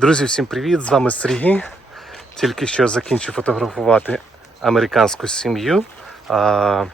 Друзі, всім привіт! З вами Сергій. Тільки що закінчив фотографувати американську сім'ю в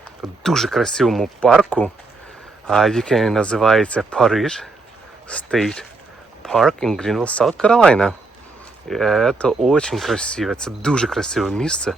дуже красивому парку, який називається Париж State Park in Greenville, South Carolina. Це дуже красиво, це дуже красиве місце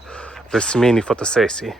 для сімейної фотосесії.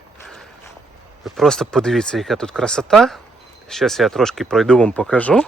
Ви просто подивіться, яка тут красота. Зараз я трошки пройду вам покажу.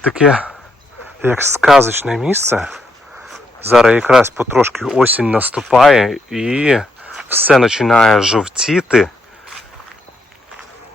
Таке як сказочне місце. Зараз якраз потрошки осінь наступає і все починає жовтіти.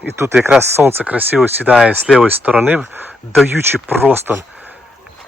І тут якраз сонце красиво сідає з лівої сторони, даючи просто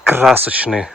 красочні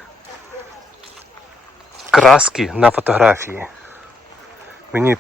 краски на фотографії. Мені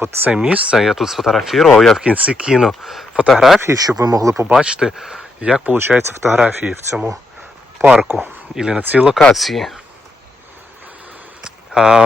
от це місце, я тут сфотографував, я в кінці кину фотографії, щоб ви могли побачити, як виходить фотографії в цьому парку або на цій локації.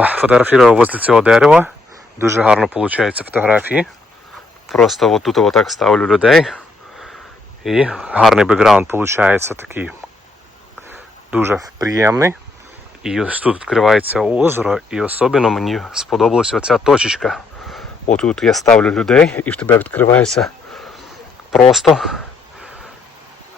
Фотографував возле цього дерева. Дуже гарно виходить фотографії. Просто тут отак ставлю людей. І гарний бекграунд виходить такий дуже приємний. І ось тут відкривається озеро, і особливо мені сподобалася оця точечка. От тут я ставлю людей і в тебе відкривається просто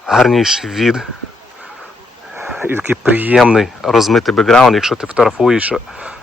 гарніший від і такий приємний розмитий бекграунд, якщо ти фотографуєш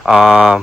а,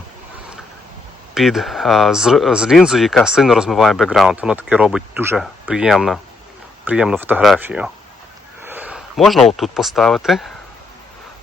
під а, з, з лінзою, яка сильно розмиває бекграунд. Воно таке робить дуже приємно, приємну фотографію. Можна отут поставити.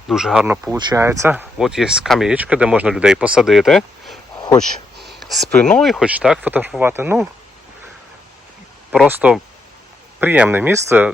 Дуже гарно виходить. От є скам'ячка, де можна людей посадити. Хоч спиною, хоч так фотографувати. Ну, просто приємне місце.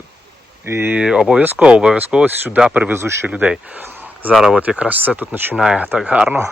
І обов'язково обов'язково сюди привезу ще людей. Зараз от якраз все тут починає так гарно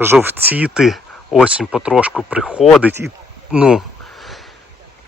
жовтіти, осінь потрошку приходить і ну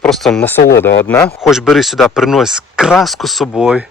просто насолода одна. Хоч бери сюди, принось краску з собою,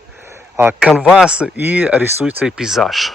канвас і рисуй цей пейзаж.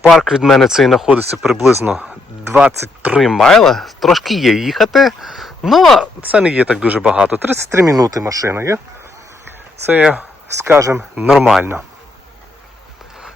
Парк від мене цей знаходиться приблизно 23 майла. Трошки є їхати, але це не є так дуже багато. 33 минути машиною. Це, скажімо, нормально.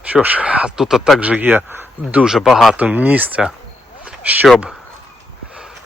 Що ж, а тут також є дуже багато місця, щоб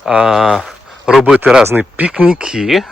а, робити різні пікніки.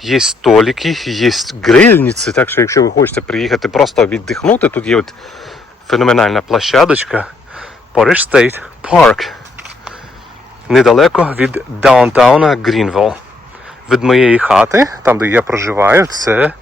Є столики, є грильниці, так що якщо ви хочете приїхати просто віддихнути, тут є от феноменальна площадочка Париж State Park. Недалеко від даунтауна Грінвелл. Від моєї хати, там де я проживаю, це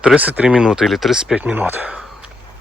33 минути або 35 минут.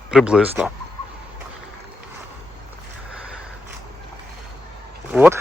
Приблизно. От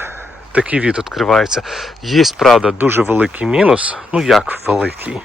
такий від відкривається. Є, правда, дуже великий мінус. Ну як великий?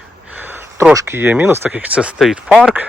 Трошки є мінус, так як це State Park.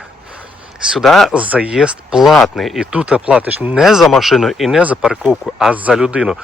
Сюди заїзд платний. І тут ти платиш не за машину і не за парковку, а за людину.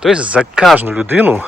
Тобто за кожну людину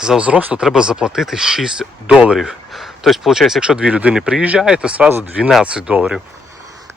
за взрослу треба заплатити 6 доларів. Тобто, виходить, якщо дві людини приїжджають, то одразу 12 доларів.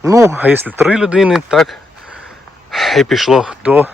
Ну, а якщо три людини, так і пішло до,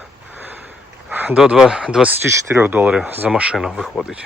до 24 доларів за машину виходить.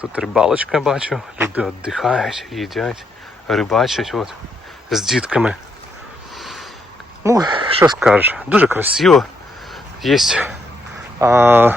Тут рибалочка бачу, люди віддихають, їдять, рибачать от, з дітками. Ну, що скажеш, дуже красиво. Є а,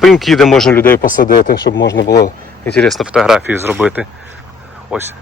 пеньки, де можна людей посадити, щоб можна було інтересні фотографії зробити. Ось.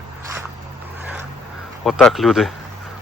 Отак люди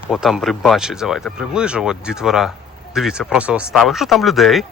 отам рибачать. Давайте приближу, от дітвора. Дивіться, просто ставиш, що там людей.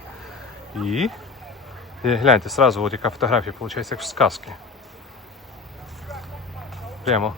І. і гляньте, сразу от яка фотографія, виходить, як в сказці. Прямо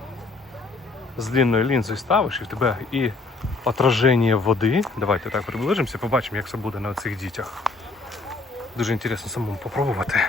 з длинною лінзою ставиш і в тебе і отраження води. Давайте так приближимося, побачимо, як це буде на цих дітях. Дуже інтересно самому попробувати.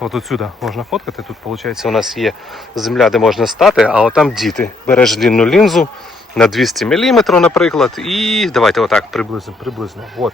От отсюди можна фоткати. Тут, виходить, у нас є земля, де можна стати, а от там діти. Береш длинну лінзу на 200 мм, наприклад, і давайте отак приблизно, приблизно. От.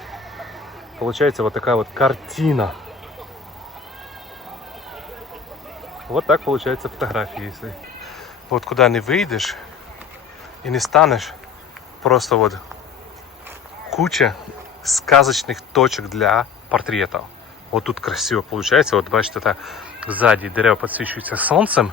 Получається вот така от картина. Вот так получается фотография, если вот куда не выйдешь и не станешь, просто вот куча сказочных точек для портретов. Вот тут красиво получается, вот бачите, та Ззаді дерева підсвічуються сонцем.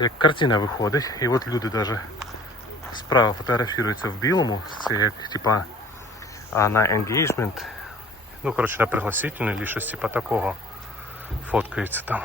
Як картина виходить. І от люди навіть справа фотографуються в білому. Це як типа на engagement. Ну, коротше, на пригласительний, або щось типа такого. Фоткається там.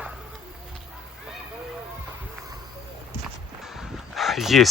Є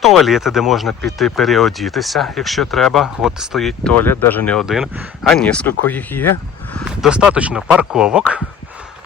туалети, де можна піти переодітися, якщо треба. От стоїть туалет, навіть не один, а несколько їх є. Достаточно парковок.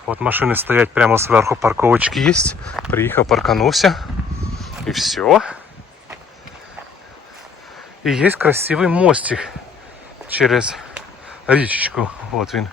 От машини стоять прямо зверху, парковочки є. Приїхав, парканувся. І все. І є красивий мостик через річечку. От він.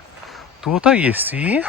Тут є і.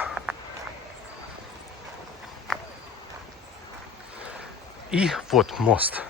І от мост.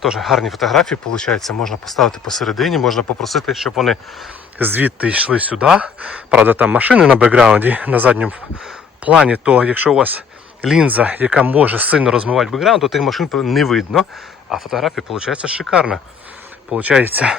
Теж гарні фотографії, виходить, можна поставити посередині, можна попросити, щоб вони звідти йшли сюди. Правда, там машини на бекграунді на задньому плані, то якщо у вас лінза, яка може сильно розмивати бекграунд, то тих машин не видно. А фотографія виходить шикарна. Получається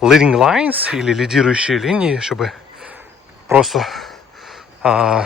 leading lines или лідіруючі лінії, щоб просто а,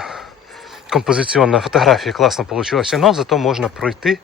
композиційна фотографія класно вийшла, але зато можна пройти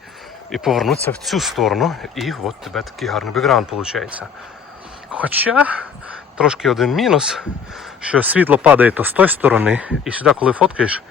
і повернутися в цю сторону. І от тебе такий гарний бекграунд виходить. Хоча трошки один мінус, що світло падає то з тої сторони, і сюди, коли фоткаєш,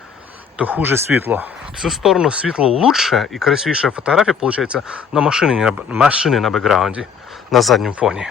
то хуже світло. В цю сторону світло лучше і красивіша фотографія виходить на машині, на, машини на бекграунді, на задньому фоні.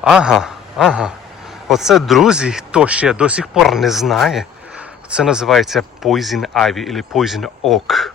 Ага, ага. Оце, друзі, хто ще до сих пор не знає. Це називається Poison Ivy або Poison Oak.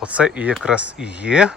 Оце і якраз і є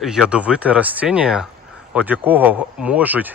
ядовите растіння, від якого можуть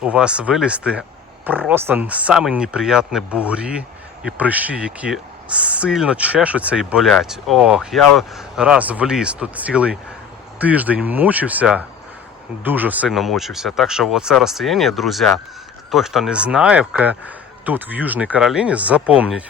у вас вилізти просто самі неприятні бугрі і прищі, які сильно чешуться і болять. Ох, я раз вліз, тут цілий тиждень мучився, дуже сильно мучився. Так що оце розстояння, друзі, той, хто не знає, тут в Южній Кароліні, запомніть.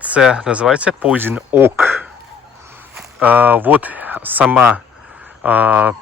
Це називається Poison Oak. А, вот сама а,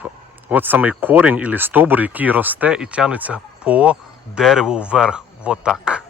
от самий корінь і стовбур, який росте і тягнеться по дереву вверх. Отак.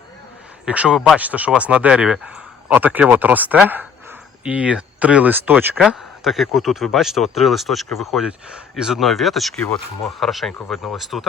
Якщо ви бачите, що у вас на дереві отаке от росте, і три листочка, так як тут ви бачите, от три листочки виходять із одної веточки, от хорошенько видно ось тут,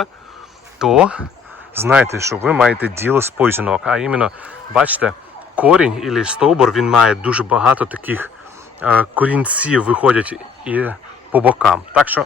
то знайте, що ви маєте діло з поізінок. А іменно, бачите, корінь і стовбур, він має дуже багато таких е, корінців виходять і по бокам. Так що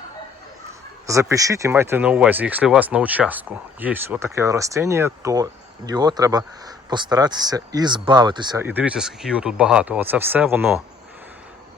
запишіть і майте на увазі, якщо у вас на участку є отаке ростення, то його треба постаратися і збавитися. І дивіться, скільки його тут багато. Оце все воно.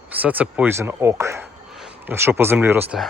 Все це poison oak, що по землі росте.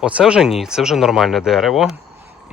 Оце вже ні, це вже нормальне дерево.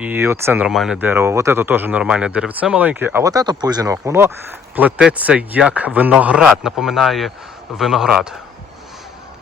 І оце нормальне дерево. От це теж нормальне деревце маленьке, а от це oak. Воно плететься як виноград, напоминає виноград.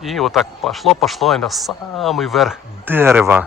І отак пошло, пошло і на самий верх дерева.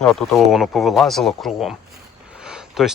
А тут воно повилазило кругом. Тобто,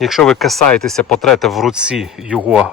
якщо ви касаєтеся, потрете в руці його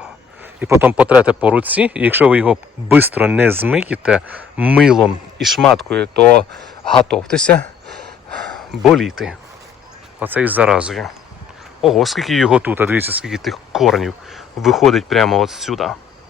і потім потрете по руці, і якщо ви його швидко не змиєте милом і шматкою, то готовтеся боліти. Оце із заразою. Ого, скільки його тут, а дивіться, скільки тих корнів виходить прямо от сюди.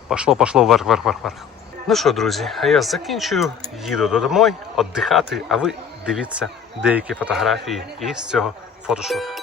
Пошло, пошло вверх, вверх, вверх, вверх. Ну що, друзі, а я закінчую, їду додому, віддихати, а ви дивіться деякі фотографії із цього фотошуту.